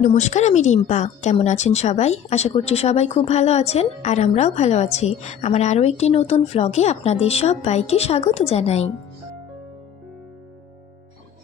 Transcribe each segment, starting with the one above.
নমস্কার, আমি রিম্পা। কেমন আছেন সবাই? আশা করছি সবাই খুব ভালো আছেন আর আমরাও ভালো আছি। আমার আরও একটি নতুন ভ্লগে আপনাদের সবাইকে স্বাগত জানাই।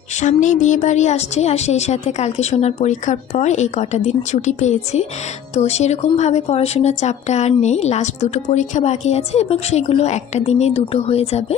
সামনেই বিয়ে বাড়ি আসছে আর সেই সাথে কালকে সোনার পরীক্ষার পর এই কটা দিন ছুটি পেয়েছি। তো সেরকমভাবে পড়াশোনার চাপটা আর নেই। লাস্ট দুটো পরীক্ষা বাকি আছে এবং সেগুলো একটা দিনে দুটো হয়ে যাবে।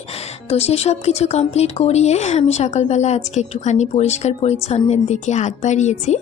তো সেসব কিছু কমপ্লিট করিয়ে আমি সকালবেলা আজকে একটুখানি পরিষ্কার পরিচ্ছন্নের দিকে হাত বাড়িয়েছি।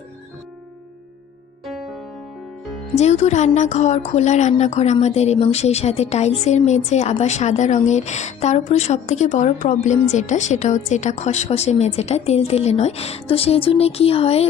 যেহেতু রান্নাঘর, খোলা রান্নাঘর আমাদের এবং সেই সাথে টাইলসের মেঝে আবার সাদা রঙের, তার উপরে সবথেকে বড় প্রবলেম যেটা, সেটা হচ্ছে এটা খসখসে মেঝেটা, তেল তেলে নয়। তো সেই জন্যে কী হয়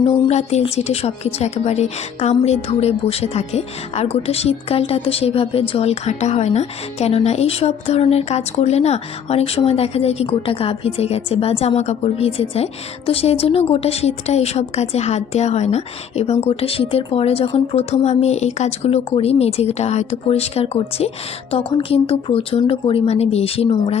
নোংরা তেল চিটে সব কিছু একেবারে কামড়ে ধরে বসে থাকে। আর গোটা শীতকালটা তো সেইভাবে জল ঘাঁটা হয় না। কেননা এই সব ধরনের কাজ করলে না, অনেক সময় দেখা যায় কি গোটা গা ভিজে গেছে বা জামা কাপড় ভিজে যায়। তো সেই জন্য গোটা শীতটা এসব কাজে হাত দেওয়া হয় না। এবং গোটা শীতের পরে যখন প্রথম আমি এই কাজগুলো করি, মেঝেটা হয়তো পরিষ্কার করছি, তখন কিন্তু প্রচণ্ড পরিমাণে বেশি নোংরা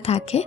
থাকে।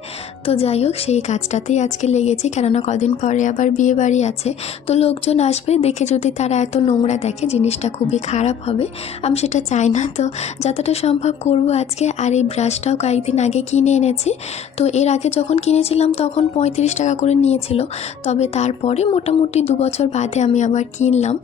তো যাই হোক, সেই কাজটাতেই আজকে লেগেছি, কেননা কদিন পরে আবার বিয়ে বাড়ি আছে। তো লোকজন আসবে, দেখে যদি তারা এত নোংরা দেখে জিনিসটা খুবই খারাপ হবে, আমি সেটা চাই না। তো যতটা সম্ভব করব আজকে, আর এই ব্রাশটাও কয়েকদিন আগে কিনে এনেছি। তো এর আগে যখন কিনেছিলাম, তখন পঁয়ত্রিশ টাকা করে নিয়েছিল। তবে তারপরে মোটামুটি দু বছর বাদে আমি আবার কিনলাম।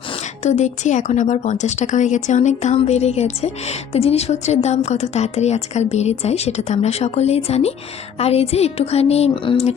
তো দেখছি এখন আবার পঞ্চাশ টাকা হয়ে গেছে, অনেক দাম বেড়ে গেছে। তো জিনিসপত্রের দাম কত তাড়াতাড়ি আজকাল বেড়ে যায় সেটা তো আমরা সকলেই জানি। আর এই যে একটুখানি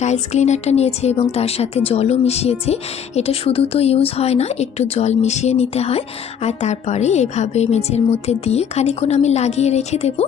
টাইলস ক্লিনারটা নিয়েছি এবং তার সাথে জলও মিশিয়েছি, এটা শুধু তো ইউজ হয় না, একটু জল মিশিয়ে নিতে হয়। আর তারপরে এভাবে মেঝের মধ্যে দিয়ে খানিক্ষণ আমি লাগিয়ে রেখে দেব।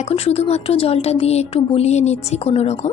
এখন শুধুমাত্র জলটা দিয়ে একটু বুলিয়ে নিচ্ছি কোনো রকম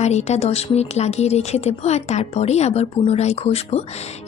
আর এটা দশ মিনিট লাগিয়ে রেখে দেবো আর তারপরেই আবার পুনরায় ঘষবো।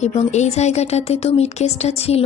এবং এই জায়গাটাতে তো মিট কেসটা ছিল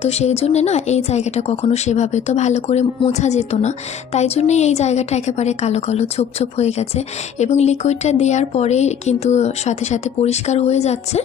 তো সেই জন্য না, এই জায়গাটা কখনো সেভাবে তো ভালো করে মোছা যেত না। তাই জন্যই এই জায়গাটা একেবারে কালো কালো ছোপ ছোপ হয়ে গেছে এবং লিকুইডটা দেওয়ার পরে কিন্তু সাথে সাথে পরিষ্কার হয়ে যাচ্ছে।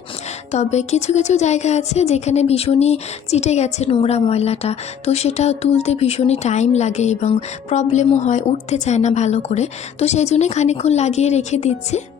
তবে কিছু কিছু জায়গা আছে যেখানে ভীষণই চিটে গেছে নোংরা ময়লাটা। তো সেটা তুলতে ভীষণই টাইম লাগে এবং প্রবলেমও হয়, উঠতে চায় না ভালো করে। তো সেই জন্যই খানিকক্ষণ লাগিয়ে রেখে দিচ্ছে।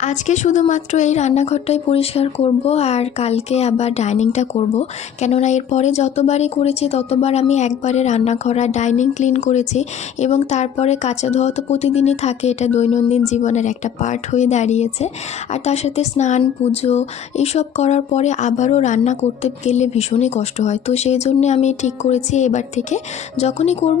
আজকে শুধুমাত্র এই রান্নাঘরটাই পরিষ্কার করব আর কালকে আবার ডাইনিংটা করব। কেননা এরপরে যতবারই করেছি ততবার আমি একবারে রান্নাঘর আর ডাইনিং ক্লিন করেছি এবং তারপরে কাঁচা ধোয়া তো প্রতিদিনই থাকে, এটা দৈনন্দিন জীবনের একটা পার্ট হয়ে দাঁড়িয়েছে। আর তার সাথে স্নান, পুজো এইসব করার পরে আবারও রান্না করতে গেলে ভীষণই কষ্ট হয়। তো সেই জন্যে আমি ঠিক করেছি এবার থেকে যখনই করব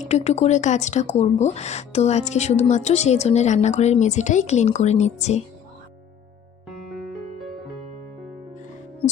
একটু একটু করে কাজটা করব। তো আজকে শুধুমাত্র সেই জন্য রান্নাঘরের মেঝেটাই ক্লিন করে নিচ্ছি।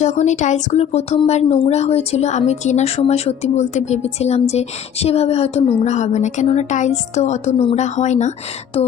যখন এই টাইলসগুলো প্রথমবার নোংরা হয়েছিল, আমি কেনার সময় সত্যি বলতে ভেবেছিলাম যে সেভাবে হয়তো নোংরা হবে না। কেননা টাইলস তো অত নোংরা হয় না। তো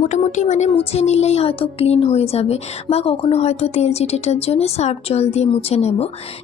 মোটামুটি মানে মুছে নিলেই হয়তো ক্লিন হয়ে যাবে বা কখনো হয়তো তেল চিটেটার জন্য সার্ফ জল দিয়ে মুছে নেব।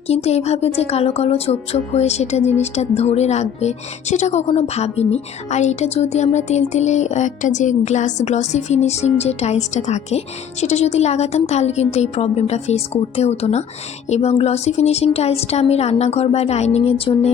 কিন্তু এইভাবে যে কালো কালো ছোপ ছোপ হয়ে সেটা জিনিসটা ধরে রাখবে, সেটা কখনো ভাবিনি। আর এটা যদি আমরা তেল তেলে একটা যে গ্লাস, গ্লসি ফিনিশিং যে টাইলসটা থাকে, সেটা যদি লাগাতাম তাহলে কিন্তু এই প্রবলেমটা ফেস করতে হতো না। এবং গ্লসি ফিনিশিং টাইলসটা আমি রান্নাঘর বা ডাইনিংয়ের জন্য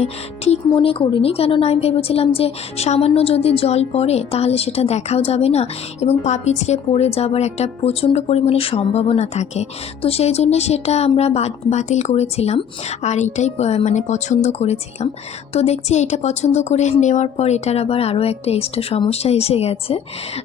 ঠিক মনে করিনি। কেননা আমি ভেবেছিলাম যে সামান্য যদি জল পড়ে তাহলে সেটা দেখাও যাবে না এবং পা পিছলে পড়ে যাওয়ার একটা প্রচণ্ড পরিমাণে সম্ভাবনা থাকে। তো সেই জন্য সেটা আমরা বাতিল করেছিলাম আর এটাই মানে পছন্দ করেছিলাম। তো দেখছি এটা পছন্দ করে নেওয়ার পর এটার আবার আরও একটা এক্সট্রা সমস্যা এসে গেছে।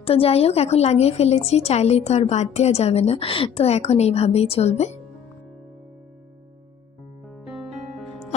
তো যাই হোক, এখন লাগিয়ে ফেলেছি, চাইলেই তো আর বাদ দেওয়া যাবে না। তো এখন এইভাবেই চলবে।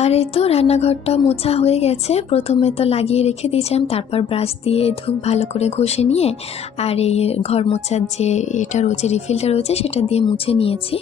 আর এই তো রান্নাঘরটা মোছা হয়ে গেছে। প্রথমে তো লাগিয়ে রেখে দিয়েছিলাম, তারপর ব্রাশ দিয়ে ধুপ ভালো করে ঘষে নিয়ে আর এই ঘর মোছার যে এটা রয়েছে রিফিলটা রয়েছে, সেটা দিয়ে মুছে নিয়েছি।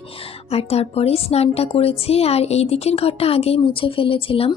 আর তারপরেই স্নানটা করেছি আর এই দিকের ঘরটা আগেই মুছে ফেলেছিলাম।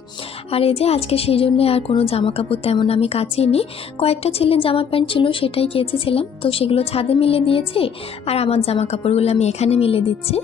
আর এই যে আজকে সেই জন্য আর কোনো জামা কাপড় তেমন আমি কাচিনি। কয়েকটা ছেলের জামা প্যান্ট ছিল, সেটাই কেচেছিলাম। তো সেগুলো ছাদে মিলে দিয়েছি আর আমার জামা কাপড়গুলো আমি এখানে মিলে দিচ্ছি।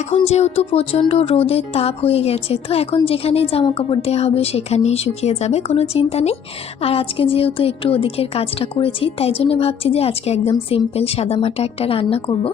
এখন যেহেতু প্রচণ্ড রোদের তাপ হয়ে গেছে, তো এখন যেখানেই জামা কাপড় দেওয়া হবে সেখানেই শুকিয়ে যাবে, কোনো চিন্তা নেই। আর আজকে যেহেতু একটু ওদিকের কাজটা করেছি, তাই জন্য ভাবছি যে আজকে একদম সিম্পল সাদামাটা একটা রান্না করব।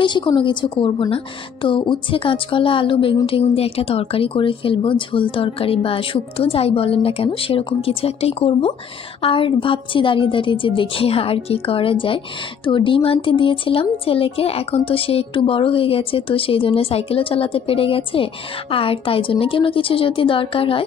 বেশি কোনো কিছু করব না। তো উচ্ছে, কাঁচকলা, আলু, বেগুন টেগুন দিয়ে একটা তরকারি করে ফেলব, ঝোল তরকারি বা শুক্তো, যাই বলেন না কেন, সেরকম কিছু একটাই করব। আর ভাবছি দাঁড়িয়ে দাঁড়িয়ে যে দেখি আর কি করা যায়। তো ডিম আনতে দিয়েছিলাম ছেলেকে, এখন তো সে একটু বড় হয়ে গেছে, তো সেই জন্য সাইকেলও চালাতে পেরে গেছে। আর তাই জন্য কোনো কিছু যদি দরকার হয়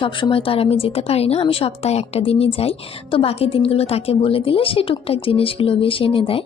সব সময় তো আর আমি যেতে পারি না, আমি সপ্তাহে একটা দিনই যাই। তো বাকি দিনগুলো তাকে বলে দিলে সে টুকটাক জিনিসগুলো বেশ এনে দেয়।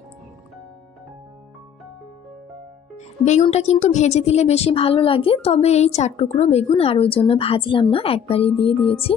বেগুনটা কিন্তু ভেজে দিলে বেশি ভালো লাগে, তবে এই চার টুকরো বেগুন আর ওই জন্য ভাজলাম না, একবারই দিয়ে দিয়েছি।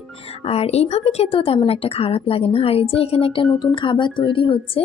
আর এইভাবে খেতেও তেমন একটা খারাপ লাগে না। আর এই যে এখানে একটা নতুন খাবার তৈরি হচ্ছে,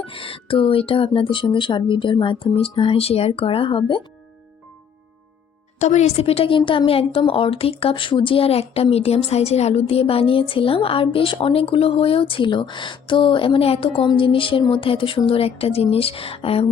তো এটাও আপনাদের সঙ্গে শর্ট ভিডিওর মাধ্যমে শেয়ার করা হবে। তবে রেসিপিটা কিন্তু আমি একদম অর্ধেক কাপ সুজি আর একটা মিডিয়াম সাইজের আলু দিয়ে বানিয়েছিলাম, আর বেশ অনেকগুলো হয়েও ছিল। তো মানে এত কম জিনিসের মধ্যে এত সুন্দর একটা জিনিস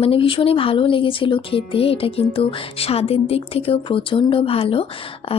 মানে ভীষণই ভালো লেগেছিল খেতে। এটা কিন্তু স্বাদের দিক থেকেও প্রচণ্ড ভালো,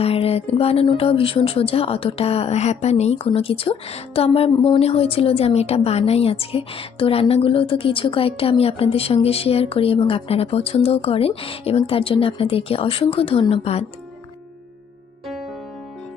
আর বানানোটাও ভীষণ সোজা, অতটা হ্যাপা নেই কোনো কিছু। তো আমার মনে হয়েছিল যে আমি এটা বানাই আজকে। তো রান্নাগুলো তো কিছু কয়েকটা আমি আপনাদের সঙ্গে শেয়ার করি এবং আপনারা পছন্দও করেন এবং তার জন্য আপনাদেরকে অসংখ্য ধন্যবাদ।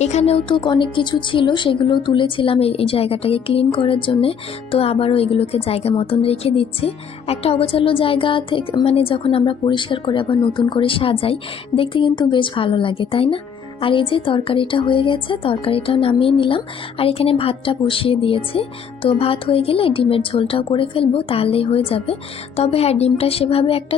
এখানেও তো অনেক কিছু ছিল সেগুলো তুলেছিলাম এই জায়গাটাকে ক্লিন করার জন্যে। তো আবারও এগুলোকে জায়গা মতন রেখে দিচ্ছি। একটা অগোছালো জায়গা থেকে মানে যখন আমরা পরিষ্কার করে আবার নতুন করে সাজাই, দেখতে কিন্তু বেশ ভালো লাগে, তাই না? আর এই যে তরকারিটা হয়ে গেছে, তরকারিটা নামিয়ে নিলাম। আর এখানে ভাতটা বসিয়ে দিয়েছি। তো ভাত হয়ে গেলে ডিমের ঝোলটাও করে ফেলব, তাহলেই হয়ে যাবে। তবে হ্যাঁ ডিমটা সেভাবে একটা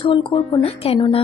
ঝোল করব না, কেননা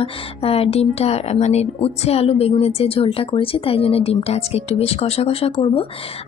ডিমটা মানে উচ্ছে আলু বেগুনের যে ঝোলটা করেছি, তাই জন্য ডিমটা আজকে একটু বেশ কষা কষা করব।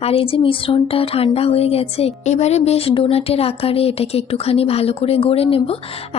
আর এই যে মিশ্রণটা ঠান্ডা হয়ে গেছে, এবারে বেশ ডোনাটের আকারে এটাকে একটুখানি ভালো করে গড়ে নেব।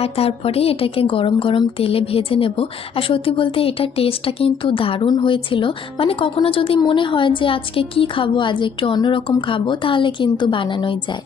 আর তারপরে এটাকে গরম গরম তেলে ভেজে নেব। আর সত্যি বলতে এটার টেস্টটা কিন্তু দারুণ হয়েছিল। মানে কখনো যদি মনে হয় যে আজকে কি খাব, আজ একটু অন্যরকম খাব, তাহলে কিন্তু বানানোই যায়।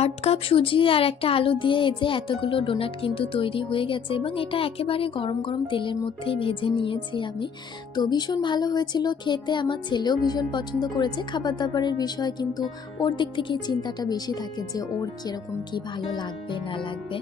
আট কাপ সুজি আর একটা আলু দিয়ে এই যে এতগুলো ডোনাট কিন্তু তৈরি হয়ে গেছে এবং এটা একেবারে গরম গরম তেলের মধ্যেই ভেজে নিয়েছি আমি। তো ভীষণ ভালো হয়েছিল, খেতে আমার ছেলেও ভীষণ পছন্দ করেছে। খাবার দাবারের বিষয়ে কিন্তু ওর দিক থেকে চিন্তাটা বেশি থাকে যে ওর কীরকম কি ভালো লাগবে, না লাগবে।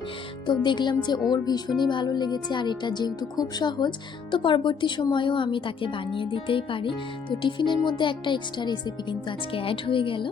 তো দেখলাম যে ওর ভীষণই ভালো লেগেছে আর এটা যেহেতু খুব সহজ, তো পরবর্তী সময়েও আমি তাকে বানিয়ে দিতেই পারি। তো টিফিনের মধ্যে একটা এক্সট্রা রেসিপি কিন্তু আজকে অ্যাড হয়ে গেল।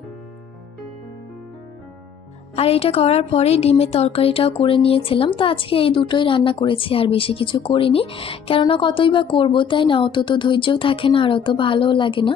আর এটা করার পরেই ডিমের তরকারিটাও করে নিয়েছিলাম, তো আজকে এই দুটোই রান্না করেছি আর বেশি কিছু করিনি। কেননা কতই বা করব তাই না, অত তো ধৈর্যও থাকে না আর অত ভালোও লাগে না।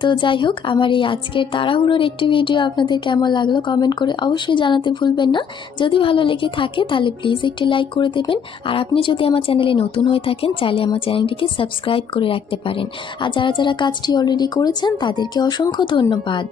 তো যাই হোক, আমার এই আজকের তাড়াহুড়োর একটি ভিডিও আপনাদের কেমন লাগল কমেন্ট করে অবশ্যই জানাতে ভুলবেন না। যদি ভালো লেগে থাকে তাহলে প্লিজ একটি লাইক করে দেবেন। আর আপনি যদি আমার চ্যানেলে নতুন হয়ে থাকেন, চাইলে আমার চ্যানেলটিকে সাবস্ক্রাইব করে রাখতে পারেন। আর যারা যারা কাজটি অলরেডি করেছেন তাদেরকে অসংখ্য ধন্যবাদ।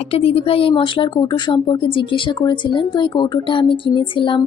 একটা দিদিভাই এই মশলার কৌটো সম্পর্কে জিজ্ঞাসা করেছিলেন, তো এই কৌটোটা আমি কিনেছিলাম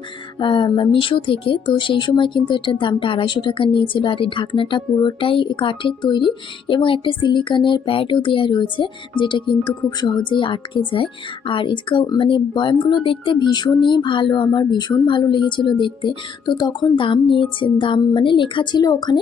মিশো থেকে, তো সেই সময় কিন্তু এটার দামটা আড়াইশো টাকা নিয়েছিল, আর এই ঢাকনাটা পুরোটাই কাঠের তৈরি এবং একটা সিলিকনের প্যাডও দেওয়া রয়েছে, যেটা কিন্তু খুব সহজেই আটকে যায়। আর এটা মানে বয়ামগুলো দেখতে ভীষণই ভালো, আমার ভীষণ ভালো লেগেছিল দেখতে। তো তখন দাম নিয়েছেন দাম মানে লেখা ছিল ওখানে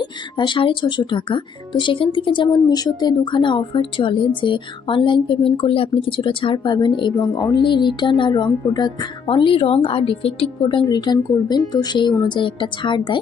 সাড়ে ছশো টাকা। তো সেখান থেকে যেমন মিশোতে দুখানা অফার চলে যে, অনলাইন পেমেন্ট করলে আপনি কিছুটা ছাড় পাবেন এবং অনলি রিটার্ন আর রং প্রোডাক্ট অনলি রং আর ডিফেক্টিভ প্রোডাক্ট রিটার্ন করবেন। তো সেই অনুযায়ী একটা ছাড় দেয়।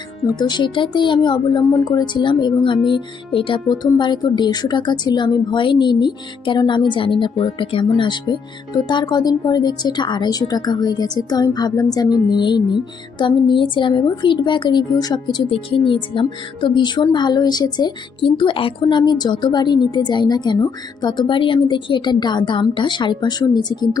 তো সেটাতেই আমি অবলম্বন করেছিলাম এবং আমি এটা প্রথমবারে তো দেড়শো টাকা ছিল, আমি ভয়ে নিইনি কারণ আমি জানি না প্রোডাক্টটা কেমন আসবে। তো তার কদিন পরে দেখছি এটা আড়াইশো টাকা হয়ে গেছে। তো আমি ভাবলাম যে আমি নিয়েই নিই। তো আমি নিয়েছিলাম এবং ফিডব্যাক রিভিউ সব কিছু দেখেই নিয়েছিলাম। তো ভীষণ ভালো এসেছে। কিন্তু এখন আমি যতবারই নিতে যাই না কেন, ততবারই আমি দেখি এটা দা- দামটা সাড়ে পাঁচশোর নিচে কিন্তু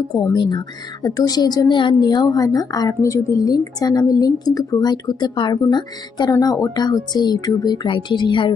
কমে না। তো সেই জন্য আর নেওয়াও হয় না। আর আপনি যদি লিঙ্ক চান, আমি লিঙ্ক কিন্তু প্রোভাইড করতে পারব না। কেননা ওটা হচ্ছে ইউটিউবের ক্রাইটেরিয়ার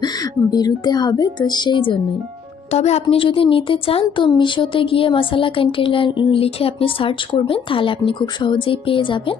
বিরুদ্ধে হবে, তো সেই জন্যই তবে আপনি যদি নিতে চান, তো মিশোতে গিয়ে মশালা কন্টেনার লিখে আপনি সার্চ করবেন, তাহলে আপনি খুব সহজেই পেয়ে যাবেন।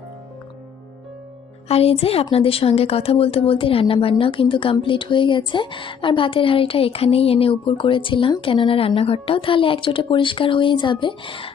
আর এই যে আপনাদের সঙ্গে কথা বলতে বলতে রান্নাবান্নাও কিন্তু কমপ্লিট হয়ে গেছে। আর ভাতের হাঁড়িটা এখানেই এনে উপর করেছিলাম। কেননা রান্নাঘরটাও তাহলে একচোটে পরিষ্কার হয়েই যাবে।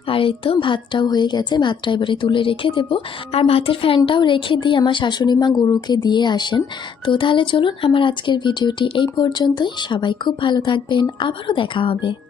আর এই তো ভাতটাও হয়ে গেছে, ভাতটা এবারে তুলে রেখে দেবো। আর ভাতের ফ্যানটাও রেখে দিয়ে আমার শাশুড়ি মা গরুকে দিয়ে আসেন। তো তাহলে চলুন, আমার আজকের ভিডিওটি এই পর্যন্তই। সবাই খুব ভালো থাকবেন। আবারও দেখা হবে।